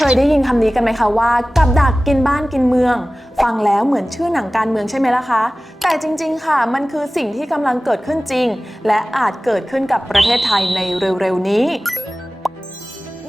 เคยได้ยินคำนี้กันไหมคะว่ากับดักกินบ้านกินเมือง ฟังแล้วเหมือนชื่อหนังการเมืองใช่ไหมล่ะคะ แต่จริงๆค่ะมันคือสิ่งที่กำลังเกิดขึ้นจริง และอาจเกิดขึ้นกับประเทศไทยในเร็วๆนี้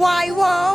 Why wow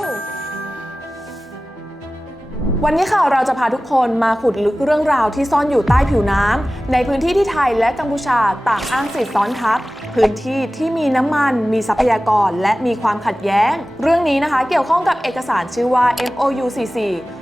วันนี้ค่ะเราจะพาทุกคนมาขุดลึกเรื่องราวที่ซ่อนอยู่ใต้ผิวน้ำในพื้นที่ที่ไทยและกัมพูชาต่างอ้างสิทธิ์ซ้อนทับ พื้นที่ที่มีน้ำมัน มีทรัพยากร และมีความขัดแย้ง เรื่องนี้นะคะเกี่ยวข้องกับเอกสารชื่อว่า MOUCC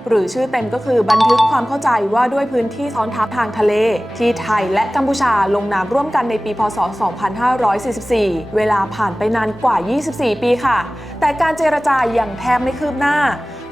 หรือชื่อเต็มก็คือบันทึกความเข้าใจว่าด้วยพื้นที่ซ้อนทับทางทะเล ที่ไทยและกัมพูชาลงนามร่วมกันในปีพศ 2544 เวลาผ่านไปนานกว่า 24 ปีค่ะ แต่การเจรจายังแทบไม่คืบหน้า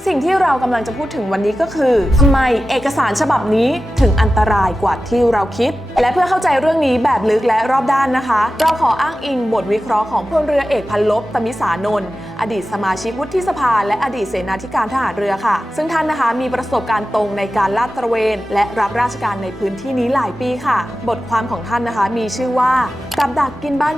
สิ่งที่เรากำลังจะพูดถึงวันนี้ก็คือทำไมเอกสารฉบับนี้ถึงอันตรายกว่าที่เราคิด และเพื่อเข้าใจเรื่องนี้แบบลึกและรอบด้านนะคะ เราขออ้างอิงบทวิเคราะห์ของพลเรือเอกพันลบตมิสานนท์อดีตสมาชิกวุฒิสภา และอดีตเสนาธิการทหารเรือค่ะ ซึ่งท่านนะคะมีประสบการณ์ตรงในการลาดตระเวน และรับราชการในพื้นที่นี้หลายปีค่ะ บทความของท่านนะคะมีชื่อว่า กับดักกินบ้าน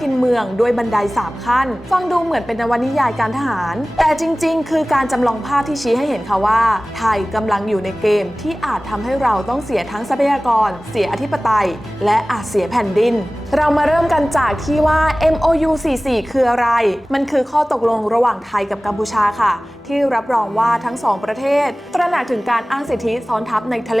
กินเมือง ด้วยบันไดสามขั้น ฟังดูเหมือนเป็นนวนิยายการทหาร แต่จริง ๆ คือการจำลองภาพที่ชี้ให้เห็นค่ะว่า ไทยกำลังอยู่ในเกมที่อาจทำให้เราต้องเสียทั้งทรัพยากร เสียอธิปไตย และอาจเสียแผ่นดินเรามาเริ่มกันจากที่ว่า MOU 44 คืออะไร มันคือข้อตกลงระหว่างไทยกับกัมพูชาค่ะ ที่รับรองว่าทั้งสองประเทศ ตระหนักถึงการอ้างสิทธิซ้อนทับในทะเ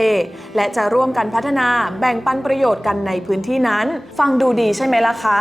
ล และจะร่วมกันพัฒนาแบ่งปันประโยชน์กันในพื้นที่นั้น ฟังดูดีใช่ไหมล่ะคะ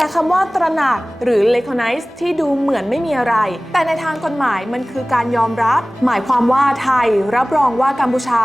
แต่คำว่าตระหนักหรือ recognize ที่ดูเหมือนไม่มีอะไร แต่ในทางกฎหมายมันคือการยอมรับ หมายความว่าไทยรับรองว่ากัมพูชา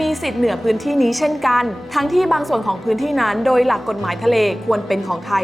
มีสิทธิ์เหนือพื้นที่นี้เช่นกัน ทั้งที่บางส่วนของพื้นที่นั้น โดยหลักกฎหมายทะเลควรเป็นของไทย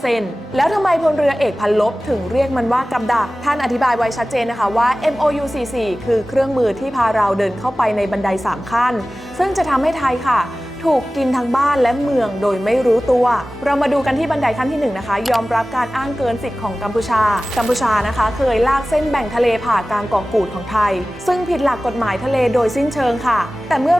100%แล้วทำไมพลเรือเอกพันลบถึงเรียกมันว่ากับดัก ท่านอธิบายไว้ชัดเจนนะคะว่า MOU 44คือเครื่องมือที่พาเราเดินเข้าไปในบันไดสามขั้น ซึ่งจะทำให้ไทยค่ะ ถูกกินทั้งบ้านและเมืองโดยไม่รู้ตัว เรามาดูกันที่บันไดขั้นที่1นนะคะ ยอมรับการอ้างเกินสิทธิ์ของกัมพูชา กัมพูชานะคะ เคยลากเส้นแบ่งทะเลผ่ากลางเกาะกูดของไทย ซึ่งผิดหลักกฎหมายทะเลโดยสิ้นเชิงค่ะ แต่เมื่อ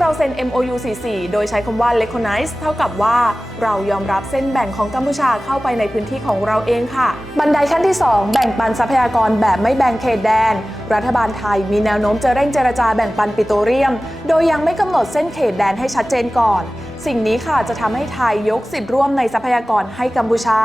เราเซ็น MOU 44 โดยใช้คำว่า recognize เท่ากับว่าเรายอมรับเส้นแบ่งของกัมพูชาเข้าไปในพื้นที่ของเราเองค่ะ บันไดขั้นที่ 2 แบ่งปันทรัพยากรแบบไม่แบ่งเขตแดน รัฐบาลไทยมีแนวโน้มจะเร่งเจรจาแบ่งปันปิโตรเลียม โดยยังไม่กำหนดเส้นเขตแดนให้ชัดเจนก่อน สิ่งนี้ค่ะจะทำให้ไทยยกสิทธิ์ร่วมในทรัพยากรให้กัมพูชา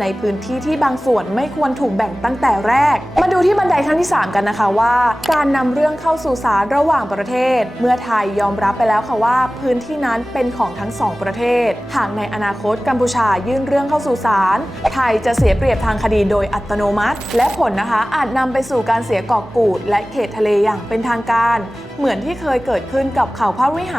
ในพื้นที่ที่บางส่วนไม่ควรถูกแบ่งตั้งแต่แรก มาดูที่บันไดขั้นที่ 3 กันนะคะว่า การนำเรื่องเข้าสู่ศาลระหว่างประเทศ เมื่อไทยยอมรับไปแล้วค่ะว่าพื้นที่นั้นเป็นของทั้งสองประเทศ หากในอนาคตกัมพูชายื่นเรื่องเข้าสู่ศาลไทยจะเสียเปรียบทางคดีโดยอัตโนมัติ และผลนะคะอาจนำไปสู่การเสียเกาะกูดและเขตทะเลอย่างเป็นทางการ เหมือนที่เคยเกิดขึ้นกับเขาพระวิห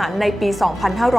ารในปี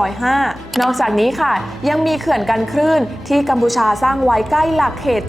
2505 นอกจากนี้ค่ะ ยังมีเขื่อนกันคลื่นที่กัมพูชาสร้างไว้ใกล้หลักเขต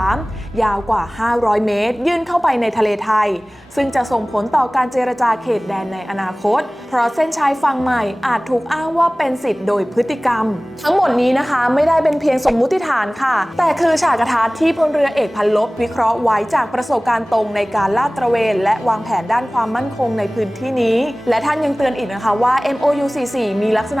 73 ยาวกว่า 500 เมตร ยื่นเข้าไปในทะเลไทย ซึ่งจะส่งผลต่อการเจรจาเขตแดนในอนาคต เพราะเส้นชายฝั่งใหม่อาจถูกอ้างว่าเป็นสิทธิ์โดยพฤติกรรม ทั้งหมดนี้นะคะไม่ได้เป็นเพียงสมมุติฐานค่ะ แต่คือฉากทัศน์ที่พลเรือเอกพันลบวิเคราะห์ไว้จากประสบการณ์ตรงในการลาดตระเวน และวางแผนด้านความมั่นคงในพื้นที่นี้และท่านยังเตือนอีกนะคะว่า MOU 44มีลักษณ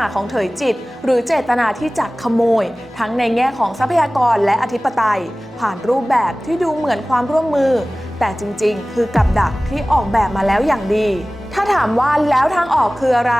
ะของเถยจิต หรือเจตนาที่จะขโมย ทั้งในแง่ของทรัพยากรและอธิปไตย ผ่านรูปแบบที่ดูเหมือนความร่วมมือ แต่จริงๆ คือกับดักที่ออกแบบมาแล้วอย่างดีถ้าถามว่าแล้วทางออกคืออะไร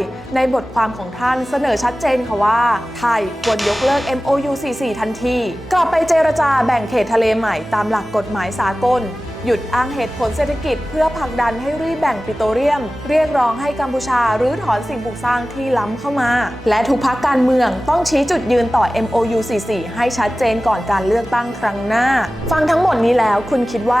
ในบทความของท่านเสนอชัดเจนค่ะว่า ไทยควรยกเลิก MOU 44 ทันที กลับไปเจรจาแบ่งเขตทะเลใหม่ตามหลักกฎหมายสากล หยุดอ้างเหตุผลเศรษฐกิจ เพื่อผลักดันให้รีบแบ่งปิโตรเลียม เรียกร้องให้กัมพูชารื้อถอนสิ่งปลูกสร้างที่ล้ำเข้ามา และทุกพักการเมืองต้องชี้จุดยืนต่อ MOU 44 ให้ชัดเจนก่อนการเลือกตั้งครั้งหน้า ฟังทั้งหมดนี้แล้วคุณคิดว่า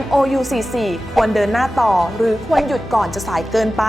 MOU 44 ควรเดินหน้าต่อ หรือควรหยุดก่อนจะสายเกินไป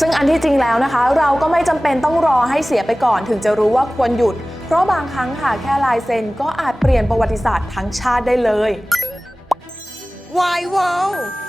ซึ่งอันที่จริงแล้วนะคะ เราก็ไม่จำเป็นต้องรอให้เสียไปก่อนถึงจะรู้ว่าควรหยุด เพราะบางครั้งค่ะแค่ลายเซ็นก็อาจเปลี่ยนประวัติศาสตร์ทั้งชาติได้เลย Why, whoa!